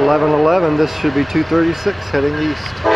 1111. This should be 236 heading east.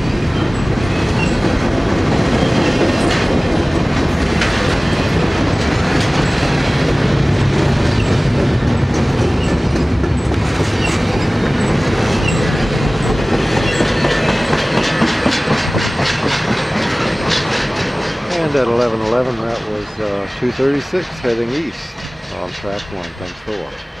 And at 1111, that was uh, 236 heading east on track one. Thanks for watching.